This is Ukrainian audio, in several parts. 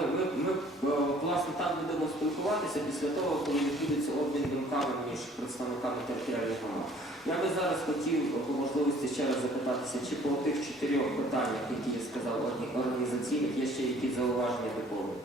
ми, ми, ми е, власне так будемо спілкуватися після того, коли відбудеться обмін думками між представниками територіальних громад. Я би зараз хотів е, по можливості ще раз запитатися, чи по тих чотирьох питаннях, які я сказав, організаційних, є ще якісь зауваження доповнення?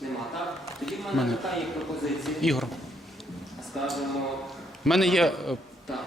Нема, так? Тоді в мене є пропозиція. Ігор, Скажемо в мене є е, так.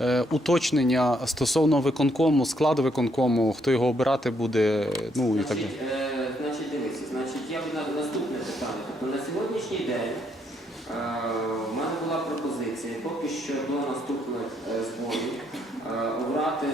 Е, уточнення стосовно виконкому, складу виконкому, хто його обирати буде, ну і так далі. Значить, е, дивіться, значить, я б на наступне питання. Тобто на сьогоднішній день е, в мене була пропозиція поки що до наступних зборів обрати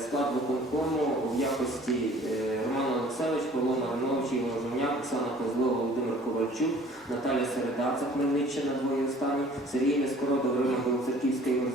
склад виконкому в якості е, Роман Олексійович, Павло Маринович, Ігор Жовняк, Оксана Козлова, Володимир Ковальчук, Наталя Середа, Хмельниччина, двоє останні, Сергій Нескородов, Ірина Білоцерківська, Ігор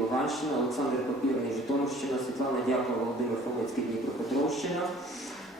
Луганщина, Олександр Папірний, Житомирщина, Світлана Дякова, Володимир Хомицький, Дніпропетровщина.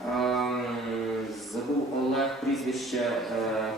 Ем, Забув Олег прізвище е,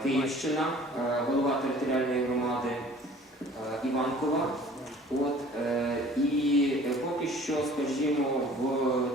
Київщина, е, голова територіальної громади е, Іванкова. От, е, і е, поки що, скажімо, в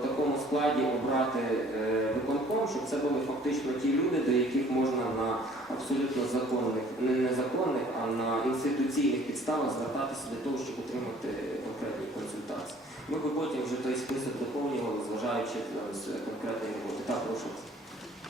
такому складі обрати е, виконком, щоб це були фактично ті люди, до яких можна на абсолютно законних, не незаконних, а на інституційних підставах звертатися для того, щоб отримати конкретні консультації. Ми би потім вже той список доповнювали, зважаючи на з конкретної роботи. Так, прошу.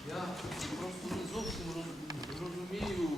Я просто не зовсім роз- розумію,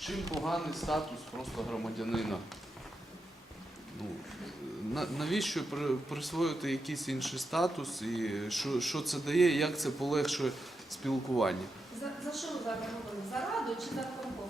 чим поганий статус просто громадянина. Ну, навіщо при- присвоїти якийсь інший статус і що, що це дає, як це полегшує спілкування? За, за що ви зараз говорите? За раду чи за виконком?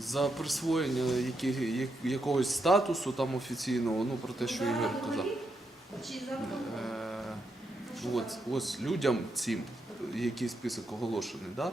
За присвоєння які, як- якогось статусу там офіційного, ну про те, що за Ігор казав. Чи за? Е, Ось, ось людям цим, який список оголошений, да?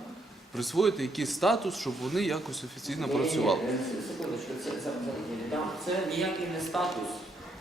присвоїти якийсь статус, щоб вони якось офіційно працювали. Ні, ні, ні, Секундочку, це, ніякий не статус.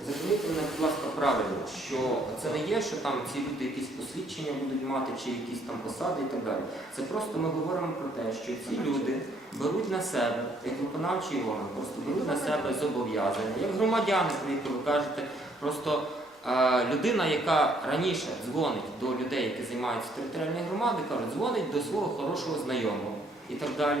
Зрозумійте мене, будь ласка, правильно, що це не є, що там ці люди якісь посвідчення будуть мати, чи якісь там посади і так далі. Це просто ми говоримо про те, що ці люди беруть на себе, як виконавчий орган, просто беруть на себе зобов'язання, як громадяни, про ви кажете, просто е, людина, яка раніше дзвонить до людей, які займаються територіальною громадою, кажуть, дзвонить до свого хорошого знайомого і так далі,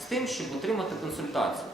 з тим, щоб отримати консультацію.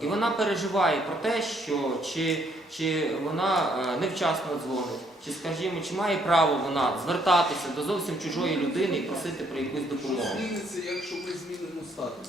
І вона переживає про те, що чи, чи вона е, невчасно дзвонить, чи, скажімо, чи має право вона звертатися до зовсім чужої людини і просити про якусь допомогу. Зміниться, якщо ми змінимо статус.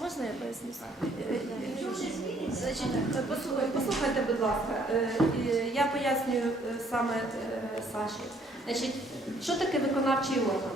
Можна я поясню? Значить, послухайте, послухайте, будь ласка. Е, Я пояснюю е, саме Саші. Значить, що таке виконавчий орган?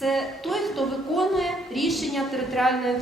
Це той, хто виконує рішення територіальної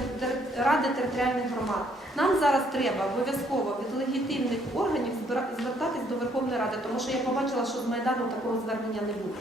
ради територіальних громад. Нам зараз треба обов'язково від легітимних органів звертатись до Верховної Ради, тому що я побачила, що з Майдану такого звернення не буде.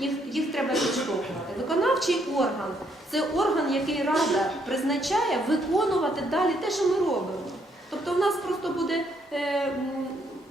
Їх, їх треба підштовхувати. Виконавчий орган це орган, який рада призначає виконувати далі те, що ми робимо. Тобто в нас просто буде е,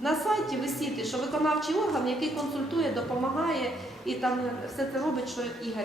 на сайті висіти, що виконавчий орган, який консультує, допомагає і там все це робить, що Ігор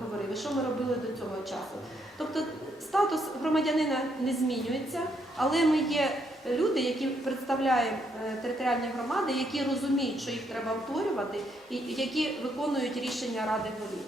говорив, і що ми робили до цього часу. Тобто статус громадянина не змінюється, але ми є люди, які представляємо е, територіальні громади, які розуміють, що їх треба втворювати, і які виконують рішення ради голів.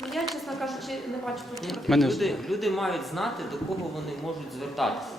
Ну, я, чесно кажучи, не бачу проти. Люди, люди мають знати, до кого вони можуть звертатися.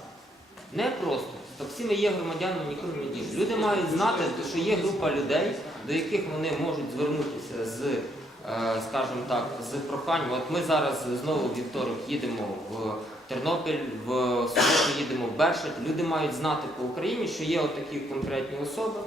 Не просто. Так всі ми є громадянами, ніколи не діємо. Люди мають знати, що є група людей, до яких вони можуть звернутися з, е, скажімо так, з проханням. От ми зараз знову вівторок їдемо в Тернопіль, в суботу їдемо в Бершать. Люди мають знати по Україні, що є отакі конкретні особи,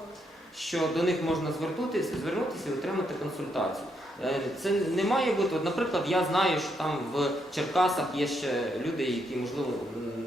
що до них можна звернутися, звернутися і отримати консультацію. Е, Це не має бути. От, наприклад, я знаю, що там в Черкасах є ще люди, які, можливо,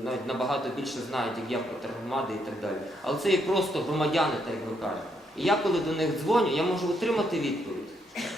навіть набагато більше знають, як я про тергромади і так далі. Але це є просто громадяни, так як ви кажете. І я коли до них дзвоню, я можу отримати відповідь,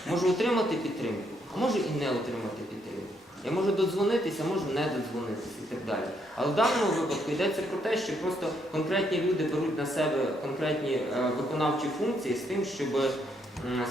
можу отримати підтримку, а можу і не отримати підтримку. Я можу додзвонитися, можу не додзвонитися і так далі. Але в даному випадку йдеться про те, що просто конкретні люди беруть на себе конкретні е, виконавчі функції з тим, щоб,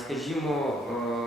скажімо, е,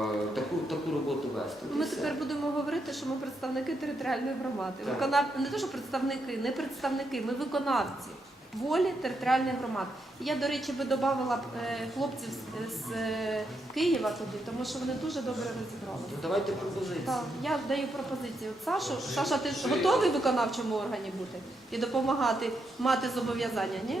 таку, таку роботу вести. Ми все. тепер будемо говорити, що ми представники територіальної громади. Так. Виконав... Не те, що представники, не представники, ми виконавці. волі територіальних громад. Я, до речі, би додавала б е, хлопців з, з е, Києва туди, тому що вони дуже добре розібралися. Ну давайте пропозиції. Так, я даю пропозицію. Сашу, Саша, ти ж готовий в виконавчому органі бути і допомагати мати зобов'язання, ні?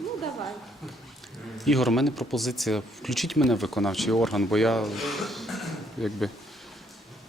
Ну давай. Ігор, у мене пропозиція. Включіть мене в виконавчий орган, бо я якби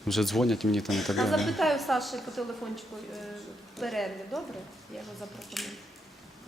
вже дзвонять мені там і так далі. запитаю Саші по телефончику е, в перерві, добре? Я його запропоную.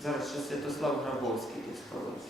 Зараз ще Святослав Грабовський десь проводить.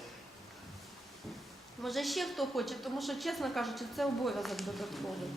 Може ще хто хоче, тому що, чесно кажучи, це обов'язок додатковий.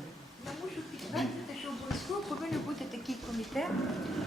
Я можу підтвердити, що обов'язково повинен бути такий комітет,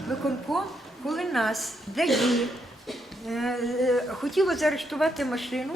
виконком, коли нас ДАІ хотіло заарештувати машину.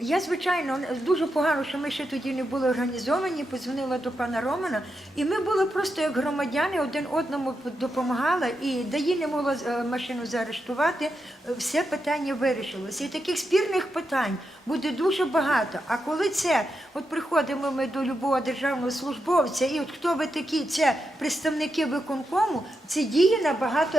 Я, звичайно, дуже погано, що ми ще тоді не були організовані, подзвонила до пана Романа, і ми були просто як громадяни, один одному допомагали, і ДАІ не могло е, машину заарештувати, е, все питання вирішилося. І таких спірних питань буде дуже багато. А коли це, от приходимо ми до любого державного службовця, і от хто ви такі, це представники виконкому, це діє набагато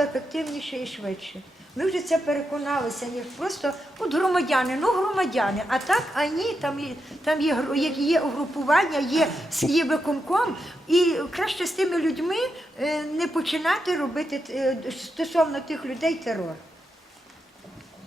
ефективніше і швидше. Ми вже це переконалися, ніж просто от громадяни, ну громадяни, а так, а ні, там є, там є, гру- є, угрупування, є, є виконком, і краще з тими людьми е, не починати робити е, стосовно тих людей терор.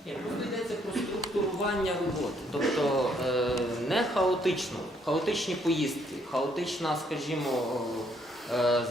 Просто йдеться про структурування роботи. Тобто е, не хаотично, хаотичні поїздки, хаотична, скажімо,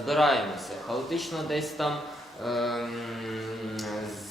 збираємося, хаотично десь там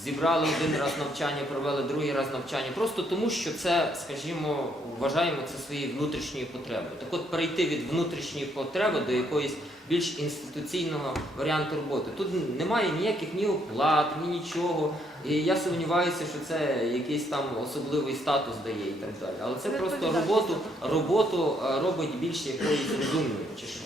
зібрали один раз навчання, провели другий раз навчання. Просто тому, що це, скажімо, вважаємо це своєю внутрішньою потребою. Так от перейти від внутрішньої потреби до якоїсь більш інституційного варіанту роботи. Тут немає ніяких ні оплат, ні нічого. І я сумніваюся, що це якийсь там особливий статус дає і так далі. Але це просто роботу, роботу е, робить більш якоюсь розумною чи що.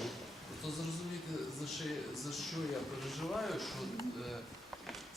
То зрозуміти, за що, за що я переживаю, що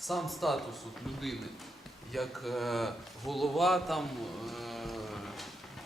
сам статус от людини, як е, голова там е,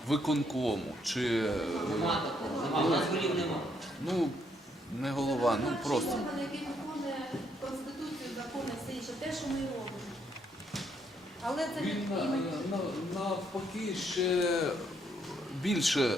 виконкому, чи е, Нема такого, нема. У нас голів нема. ну не голова, ну просто. Орган, який виконує конституцію, закони, все інше, те, що ми і робимо. Але це Він на- іменно- на- навпаки ще більше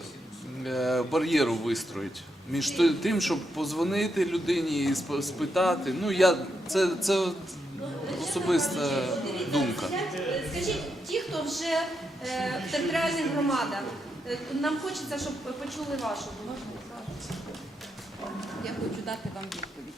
е, бар'єру вистроїть між ти- тим, щоб позвонити людині і сп- спитати. Ну я це, це особиста думка. Скажіть, ті, хто вже е, в територіальних громадах, е, нам хочеться, щоб почули вашу думку. Я хочу дати вам відповідь.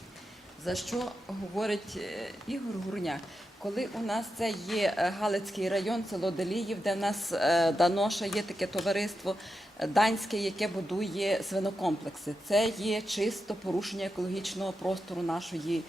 За що говорить е, Ігор Гурняк? Коли у нас це є е, Галицький район, село Деліїв, де в нас е, Даноша є таке товариство е, данське, яке будує свинокомплекси. Це є чисто порушення екологічного простору нашої,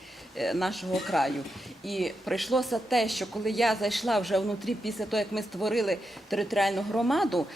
нашого краю. І прийшлося те, що коли я зайшла вже внутрі, після того, як ми створили територіальну громаду,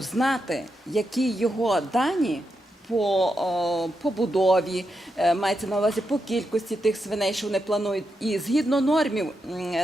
знати, які його дані по побудові, е, мається на увазі по кількості тих свиней, що вони планують. І згідно нормів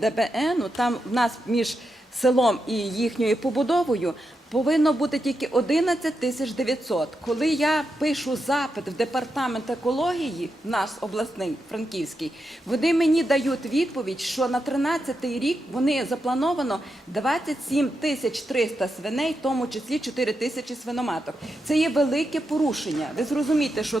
ДБН, там в нас між селом і їхньою побудовою повинно бути тільки 11 тисяч 900. Коли я пишу запит в департамент екології, наш обласний франківський, вони мені дають відповідь, що на 13-й рік вони заплановано 27 тисяч 300 свиней, в тому числі 4 тисячі свиноматок. Це є велике порушення. Ви зрозумієте, що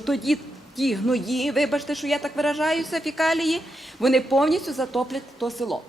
тоді ті гної, вибачте, що я так виражаюся, фікалії, вони повністю затоплять то село.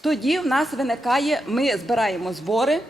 Тоді в нас виникає, ми збираємо збори,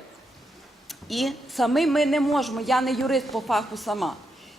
і самі ми не можемо, я не юрист по фаху сама.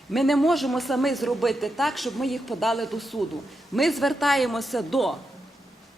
Ми не можемо самі зробити так, щоб ми їх подали до суду. Ми звертаємося до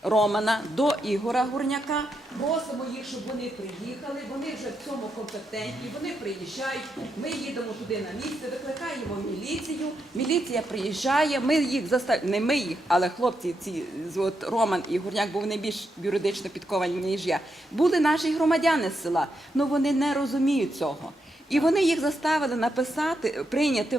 Романа, до Ігора Гурняка, просимо їх, щоб вони приїхали. Вони вже в цьому компетентні. Вони приїжджають. Ми їдемо туди на місце, викликаємо міліцію. Міліція приїжджає. Ми їх заставляємо, не ми їх, але хлопці, ці от Роман і Гурняк, бо вони більш юридично підковані ніж я. Були наші громадяни з села, але вони не розуміють цього. І вони їх заставили написати, прийняти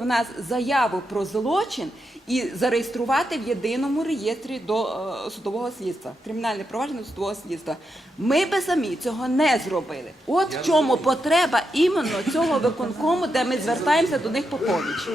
в нас заяву про злочин і зареєструвати в єдиному реєстрі до е, судового слідства, кримінальне провадження до судового слідства. Ми би самі цього не зробили. От в чому потреба іменно цього виконкому, де ми звертаємося до них по поміч.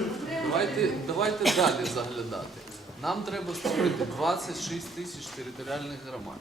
Давайте, давайте далі заглядати. Нам треба створити 26 тисяч територіальних громад.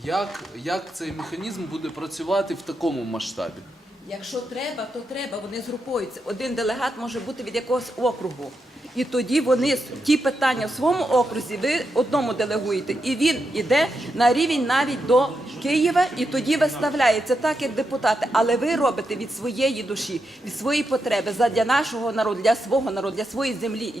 Як, як цей механізм буде працювати в такому масштабі? Якщо треба, то треба. Вони згрупуються. Один делегат може бути від якогось округу. І тоді вони ті питання в своєму окрузі ви одному делегуєте, і він іде на рівень навіть до Києва, і тоді виставляється так, як депутати. Але ви робите від своєї душі, від своєї потреби, задля нашого народу, для свого народу, для своєї землі і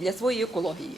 для своєї екології.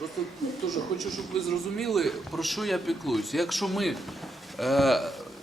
Теж хочу, щоб ви зрозуміли, про що я піклуюсь. Якщо ми е,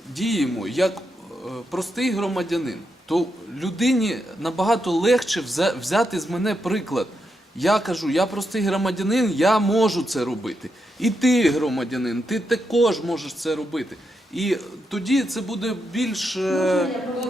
діємо як е, простий громадянин, то людині набагато легше взяти з мене приклад. Я кажу, я простий громадянин, я можу це робити. І ти, громадянин, ти також можеш це робити. І тоді це буде більш. е,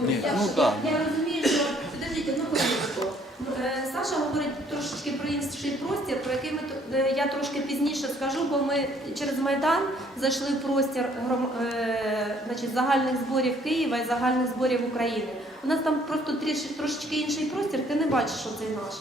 Ні, ну так. я розумію, що підождіть одну хвилинку. Е, Саша говорить трошечки про інший простір, про який ми то- е, я трошки пізніше скажу, бо ми через Майдан зайшли в простір гром- е, значить, загальних зборів Києва і загальних зборів України. У нас там просто тріш- трошечки інший простір, ти не бачиш, що це наш.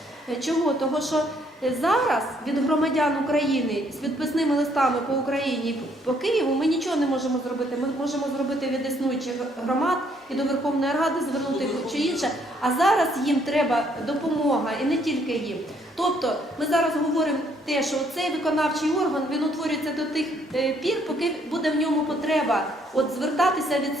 Е, Чого? Того, що е, зараз від громадян України з підписними листами по Україні і по Києву ми нічого не можемо зробити. Ми можемо зробити від існуючих громад і до Верховної Ради звернути чи інше. А зараз їм треба допомога і не тільки їм. Тобто ми зараз говоримо те, що цей виконавчий орган він утворюється до тих е, пір, поки буде в ньому потреба от звертатися від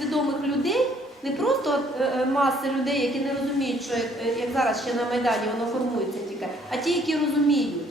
свідомих людей. Не просто от, е, е, маси людей, які не розуміють, що як, як зараз ще на Майдані воно формується тільки, а ті, які розуміють.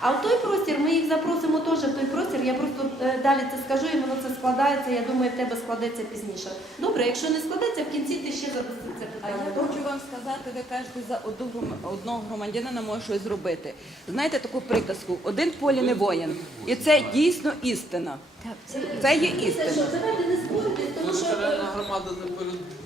А в той простір ми їх запросимо теж в той простір. Я просто е, далі це скажу, і воно це складається. Я думаю, в тебе складеться пізніше. Добре, якщо не складеться, в кінці ти ще задасти це А я питання. хочу вам сказати, ви кажете, за одного громадянина може щось зробити. Знаєте таку приказку? Один в полі не воїн. І це дійсно істина. Це є Це що, давайте не спорити, тому що... Громада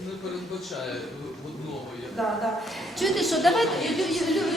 не, передбачає. Да, да. Чуєте, що давайте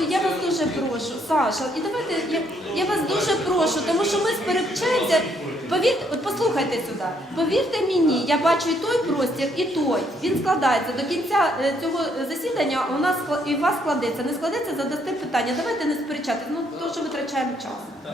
я вас дуже прошу, Саша, і давайте я, я вас дуже прошу, тому що ми сперечаємося. Повірте, от послухайте сюди. Повірте мені, я бачу і той простір, і той. Він складається до кінця е, цього засідання. У нас і у вас складеться. Не складеться, задасте питання. Давайте не сперечатися. Ну то, що витрачаємо час.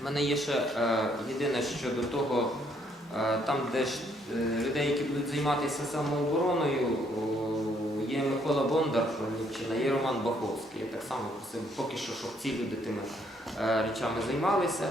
У мене є ще е, єдине щодо того, е, там, де ж е, людей, які будуть займатися самообороною, о, є Микола Бондар, Хмельниччина, є Роман Баховський. Я так само просив поки що, щоб ці люди тими е, речами займалися.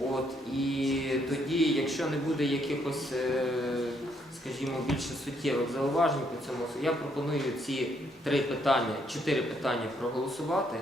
От, і тоді, якщо не буде якихось, е, скажімо, більше суттєвих зауважень по цьому, я пропоную ці три питання, чотири питання проголосувати.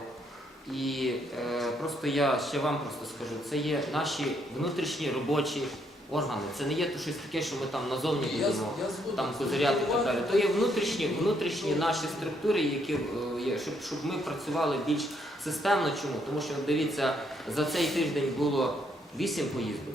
І е, просто я ще вам просто скажу, це є наші внутрішні робочі органи. Це не є то щось таке, що ми там назовні будемо там козиряти і так далі. То є внутрішні, внутрішні наші структури, які е, є, щоб, щоб ми працювали більш системно. Чому? Тому що дивіться, за цей тиждень було вісім поїздок.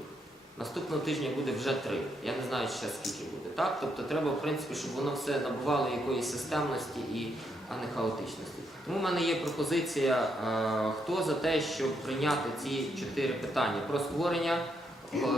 Наступного тижня буде вже три. Я не знаю ще скільки буде. Так? Тобто треба, в принципі, щоб воно все набувало якоїсь системності і а не хаотичності. Тому в мене є пропозиція, е, хто за те, щоб прийняти ці чотири питання про створення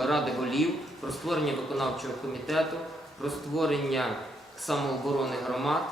ради голів, про створення виконавчого комітету, про створення самооборони громад,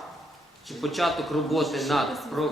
чи початок роботи над про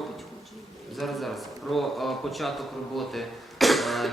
зараз зараз про е, початок роботи е,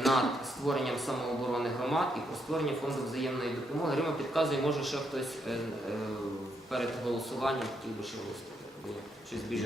над створенням самооборони громад і про створення фонду взаємної допомоги. Рима підказує, може ще хтось е, е, перед голосуванням хотів би ще виступити. Я Щось більше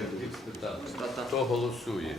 Хто голосує?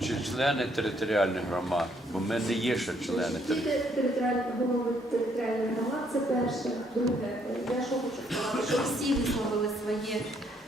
Чи члени територіальних громад? Бо ми не є ще члени територіальних. Тільки територіальні голови територіальних громад це перше. Друге, я що хочу сказати, що всі висловили своє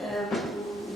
е,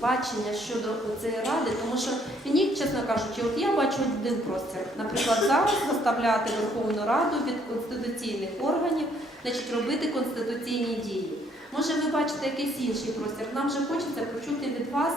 бачення щодо цієї ради, тому що мені, чесно кажучи, от я бачу один простір. Наприклад, зараз заставляти Верховну Раду від конституційних органів, значить, робити конституційні дії. Може, ви бачите якийсь інший простір. Нам же хочеться почути від вас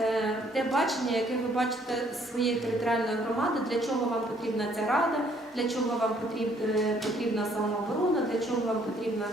е, те бачення, яке ви бачите з своєї територіальної громади, для чого вам потрібна ця рада, для чого вам е, потрібна самооборона, для чого вам потрібна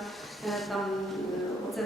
е, там оце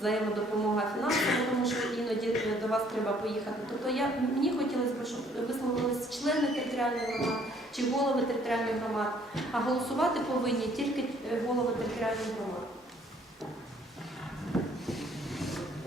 взаємодопомога фінансова, тому що іноді до вас треба поїхати. Тобто я мені хотілося б, щоб висловилися члени територіальних громад чи голови територіальних громад, а голосувати повинні тільки голови територіальних громад.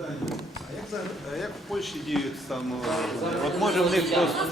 А як, за- а як в Польщі діють там? е, От може в них просто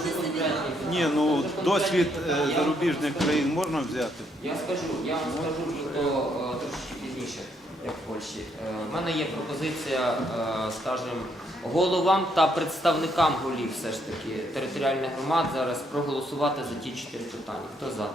ні, ну досвід е, зарубіжних країн можна взяти? Я скажу, я вам скажу, що е, трошки пізніше. як в Польщі. Е, У мене є пропозиція, е, скажімо, головам та представникам голів все ж таки територіальних громад зараз проголосувати за ті чотири питання. Хто за?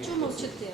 А чому мовчите?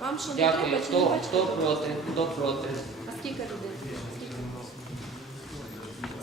Вам що не Дякую. треба чи не Хто, бачите? хто проти? Хто проти? А скільки людей?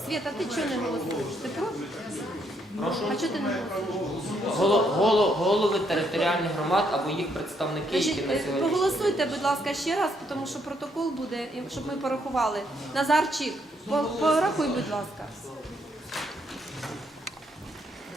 Свята, ти чого не голосуєш? Ти проти? Прошу. А чого ти не голосуєш? Голо- голо- голови територіальних громад або їх представники, Значить, які на е, сьогодні. проголосуйте, будь ласка, ще раз, тому що протокол буде, і щоб ми порахували. Назарчик, по- порахуй, будь ласка.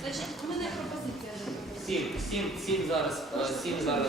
Значить, у мене пропозиція. Сім, сім, сім зараз, е, сім зараз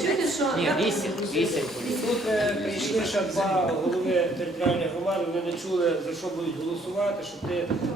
чуєте, що... Ні, вісім, вісім. Тут е, прийшли ще два голови територіальних громад, вони не чули, за що будуть голосувати, щоб ти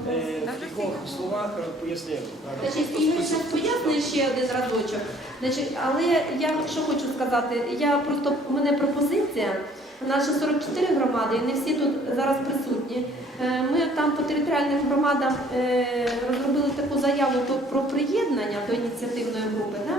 е, в кількох словах пояснив. Значить, Ігор зараз пояснює ще один разочок. Значить, але я що хочу сказати, я просто у мене пропозиція. У ще 44 громади, і не всі тут зараз присутні. Е, Ми там по територіальним громадам е, розробили таку заяву про- приєднання до ініціативної групи. Да?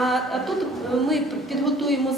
А, тут ми підготуємо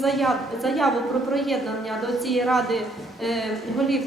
заяву про приєднання до цієї ради е, голів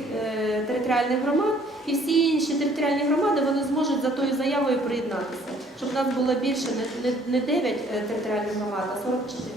територіальних громад, і всі інші територіальні громади вони зможуть за тою заявою приєднатися, щоб нас було більше не, не, не 9 е, територіальних громад, а 44.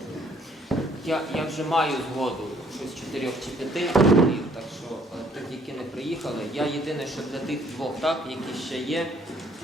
Я, я вже маю згоду щось чотирьох чи п'яти голів, так що е, тих, які не приїхали. Я єдине, що для тих двох, так, які ще є,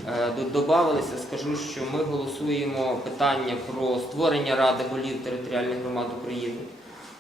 е, додавалися, скажу, що ми голосуємо питання про створення Ради голів територіальних громад України.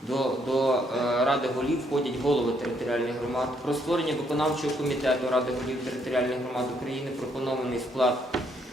До, до е, Ради голів входять голови територіальних громад. Про створення виконавчого комітету Ради голів територіальних громад України пропонований склад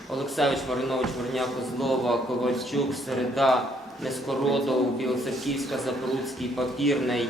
Олексевич, Маринович, Верняк, Козлова, Ковальчук, Середа, Нескородов, Білоцерківська, Запорудський, Папірний,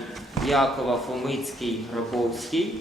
Якова, Фомицький, Грабовський.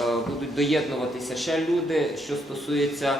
Е, Будуть доєднуватися ще люди. Що стосується,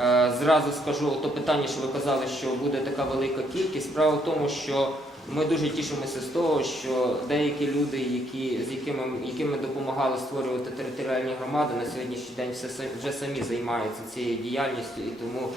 е, зразу скажу, то питання, що ви казали, що буде така велика кількість. Справа в тому, що ми дуже тішимося з того, що деякі люди, які, з якими, яким ми допомагали створювати територіальні громади, на сьогоднішній день все, вже самі займаються цією діяльністю. І тому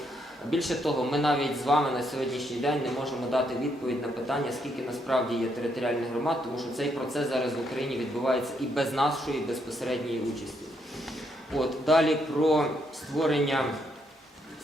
більше того, ми навіть з вами на сьогоднішній день не можемо дати відповідь на питання, скільки насправді є територіальних громад, тому що цей процес зараз в Україні відбувається і без нашої безпосередньої участі. От далі про створення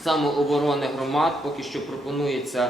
самооборони громад. Поки що пропонується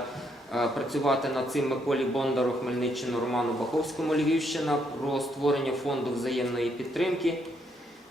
е, працювати над цим Миколі Бондару, Хмельниччину, Роману Баховському, Львівщина про створення фонду взаємної підтримки.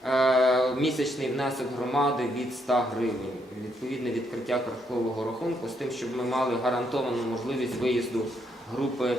Е, Місячний внесок громади від 100 гривень, відповідне відкриття карткового рахунку з тим, щоб ми мали гарантовану можливість виїзду групи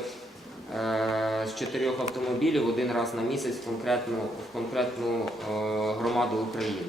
е, з чотирьох автомобілів один раз на місяць в конкретну, в конкретну е, громаду України.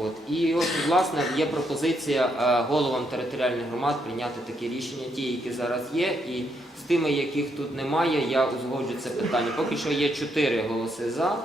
От. І от, власне, є пропозиція головам територіальних громад прийняти такі рішення, ті, які зараз є, і з тими, яких тут немає, я узгоджу це питання. Поки що є чотири голоси за.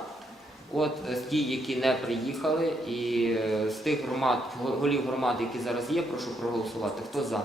От е, ті, які не приїхали, і е, з тих громад, голів громад, які зараз є, прошу проголосувати. Хто за? 2,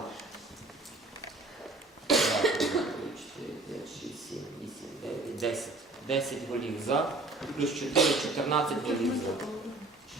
3, 4, 5, 6, 7, 8, 9, 10. 10 голів за, плюс 4, 14 голів за.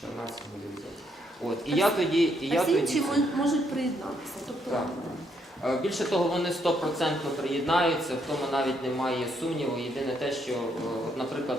14 голів за. От, і я тоді, і я а всі тоді. інші можуть приєднатися. Тобто, Так. Е, Більше того, вони 100% приєднаються, в тому навіть немає сумніву. Єдине те, що, е, наприклад,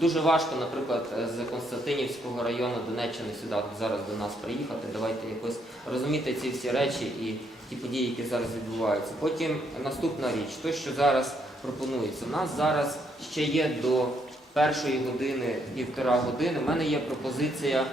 дуже важко, наприклад, е, з Константинівського району Донеччини сюди зараз до нас приїхати. Давайте якось розуміти ці всі речі і ті події, які зараз відбуваються. Потім наступна річ, то, що зараз пропонується. У нас зараз ще є до першої години, півтора години. У мене є пропозиція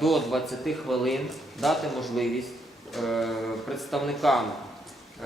до 20 хвилин дати можливість е, представникам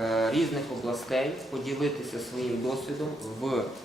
е, різних областей поділитися своїм досвідом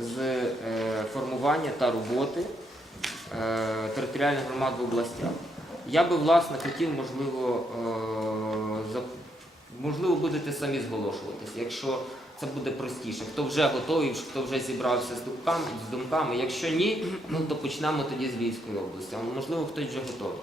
з е, формування та роботи територіальних громад в областях. Я би власне хотів, можливо, можливо, будете самі зголошуватися, якщо це буде простіше. Хто вже готовий, хто вже зібрався з думками. Якщо ні, ну то почнемо тоді з Львівської області. Можливо, хтось вже готовий.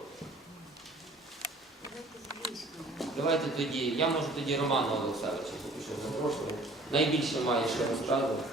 Давайте тоді, я можу тоді Романа Олександровича запишу запрошую. Найбільше має що розказувати.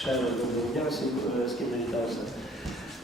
ще раз доброго дня всім, е, з ким не вітався.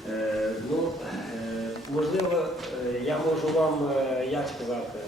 Е, Ну, е, можливо, е, я можу вам е, як сказати,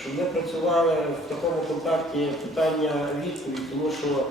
щоб ми працювали в такому контакті питання відповідь, тому що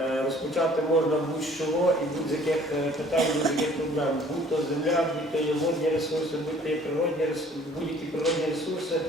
е, розпочати можна будь-що і будь-з яких е, питань, будь-яких проблем. Будь то земля, будь то є водні ресурси, будь то є природні ресурси, будь-які природні ресурси.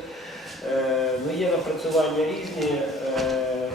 Е, Ну, є напрацювання різні. е,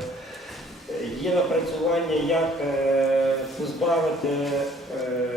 Є напрацювання, як е, позбавити е,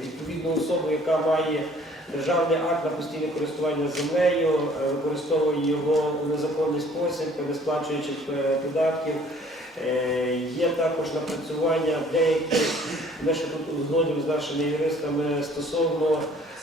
відповідну особу, яка має державний акт на постійне користування землею, е, використовує його у незаконний спосіб, не сплачуючи е, податків. Е, Є також напрацювання деяких, ми ще тут узгодимо з нашими юристами стосовно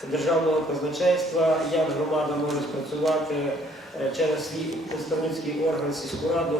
державного казначейства, як громада може спрацювати через свій представницький орган сільську раду.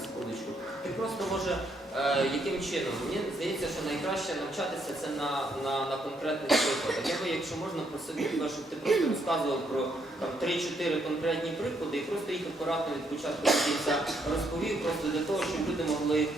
Секундочку. Ти просто може, е, яким чином? Мені здається, що найкраще навчатися це на, на, на конкретних прикладах. Я би, якщо можна просити тебе, щоб ти просто розказував про там 3-4 конкретні приклади і просто їх акуратно від початку кінця розповів, просто для того, щоб люди могли, е,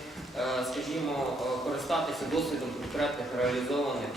скажімо, е, користатися досвідом конкретних реалізованих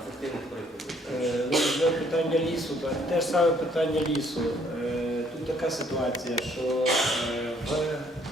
ефективних прикладів. Е, ну, питання лісу, так, те ж саме питання лісу. Е, Тут така ситуація, що е,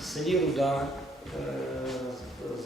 в селі Руда е,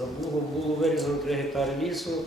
за Бугом було вирізано 3 гектари лісу.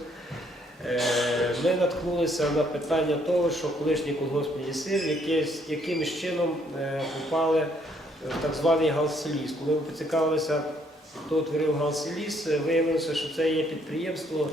Е, Ми наткнулися на питання того, що колишні колгоспні ліси якимось чином е, попали в так званий галсіліс. Коли ми поцікавилися, хто утворив галсіліс, виявилося, що це є підприємство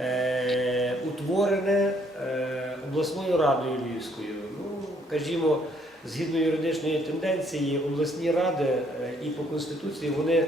е, утворене е, обласною радою Львівською. Ну, кажімо, згідно юридичної тенденції, обласні ради е, і по Конституції вони е,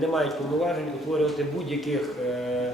не мають повноважень утворювати будь-яких е, е,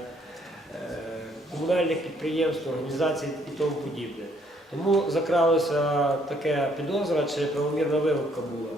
комунальних підприємств, організацій і тому подібне. Тому закралася таке підозра чи правомірна виводка була.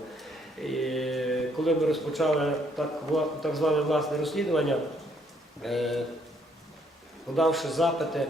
І коли ми розпочали так, так зване власне розслідування, е, подавши запити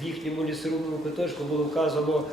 в їхньому лісорубному квиточку, було вказано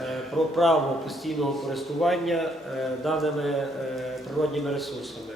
е, про право постійного користування е, даними е, природніми ресурсами.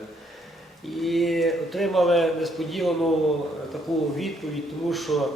І отримали несподівану е, таку відповідь, тому що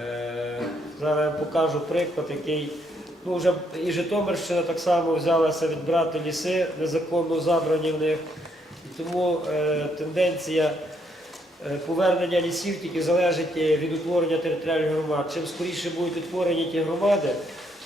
е, зараз я покажу приклад, який ну, вже і Житомирщина так само взялася відбрати ліси, незаконно забрані в них. І тому е, тенденція Е, Повернення лісів тільки залежить е, від утворення територіальних громад. Чим скоріше будуть утворені ті громади,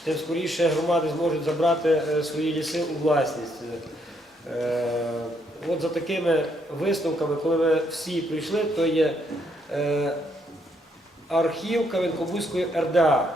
тим скоріше громади зможуть забрати свої ліси у власність. От за такими висновками, коли ми всі прийшли, то є е, архів Кам'янкобузької РДА.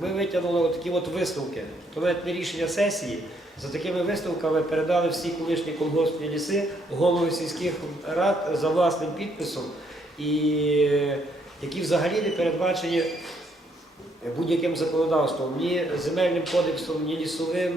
Ми витягнули такі от висновки. То навіть не рішення сесії. За такими висновками передали всі колишні колгоспні ліси голови сільських рад за власним підписом, і які взагалі не передбачені будь-яким законодавством, ні земельним кодексом, ні лісовим,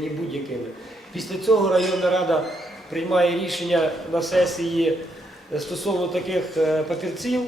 ні будь-якими. Після цього районна рада приймає рішення на сесії стосовно таких е, папірців,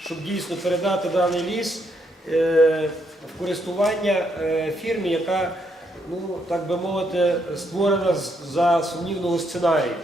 щоб дійсно передати даний ліс е, в користування е, фірмі, яка, ну так би мовити, створена за сумнівного сценарію.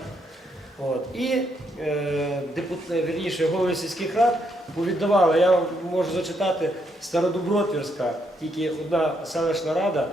От. І е, вірніше, голови сільських рад повіддавали, я можу зачитати, Стародубротвірська, тільки одна селищна рада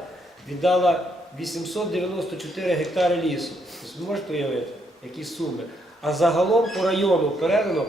віддала 894 гектари лісу. Тобто, можете уявити, які суми. А загалом по району передано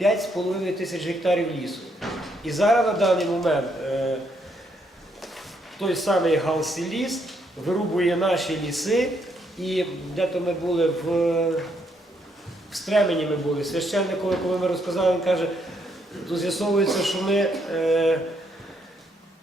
5,5 тисяч гектарів лісу. І зараз на даний момент е, той самий Галсіліс вирубує наші ліси, і де-то ми були в, в Стремені ми були. Священникові, коли ми розказали, він каже, то з'ясовується, що ми, е,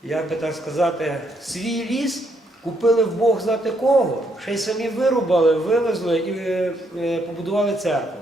як би так сказати, свій ліс купили в Бог знати кого, ще й самі вирубали, вивезли і е, е, побудували церкву.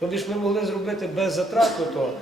Тобто ж ми могли зробити беззатратно то,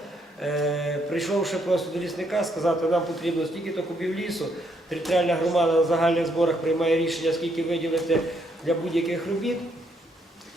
е, прийшовши просто до лісника, сказати, нам потрібно стільки-то кубів лісу, територіальна громада на загальних зборах приймає рішення, скільки виділити для будь-яких робіт.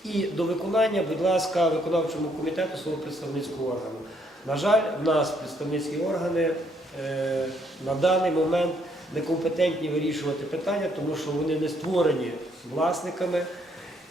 І до виконання, будь ласка, виконавчому комітету свого представницького органу. На жаль, в нас представницькі органи е, на даний момент некомпетентні вирішувати питання, тому що вони не створені власниками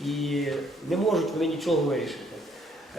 і не можуть вони нічого вирішити.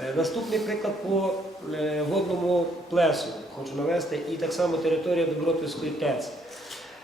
Е, Наступний приклад по е, водному плесу хочу навести, і так само територія Добропільської ТЕЦ.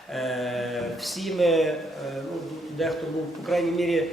Е, Всі ми, ну, дехто був, по крайній мірі,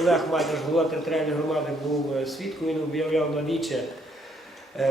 Олег Майдаш, голова територіальної громади, був свідком, він об'являв на віче.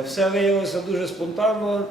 Все виявилося дуже спонтанно,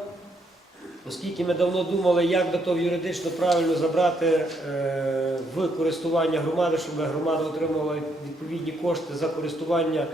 оскільки ми давно думали, як би то юридично правильно забрати е, в користування громади, щоб громада отримала відповідні кошти за користування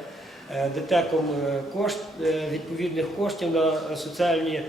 е, ДТЕКом е, відповідних коштів на соціальні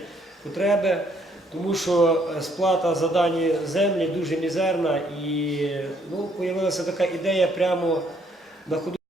потреби. Тому що сплата за дані землі дуже мізерна і ну, появилася така ідея прямо на ходу.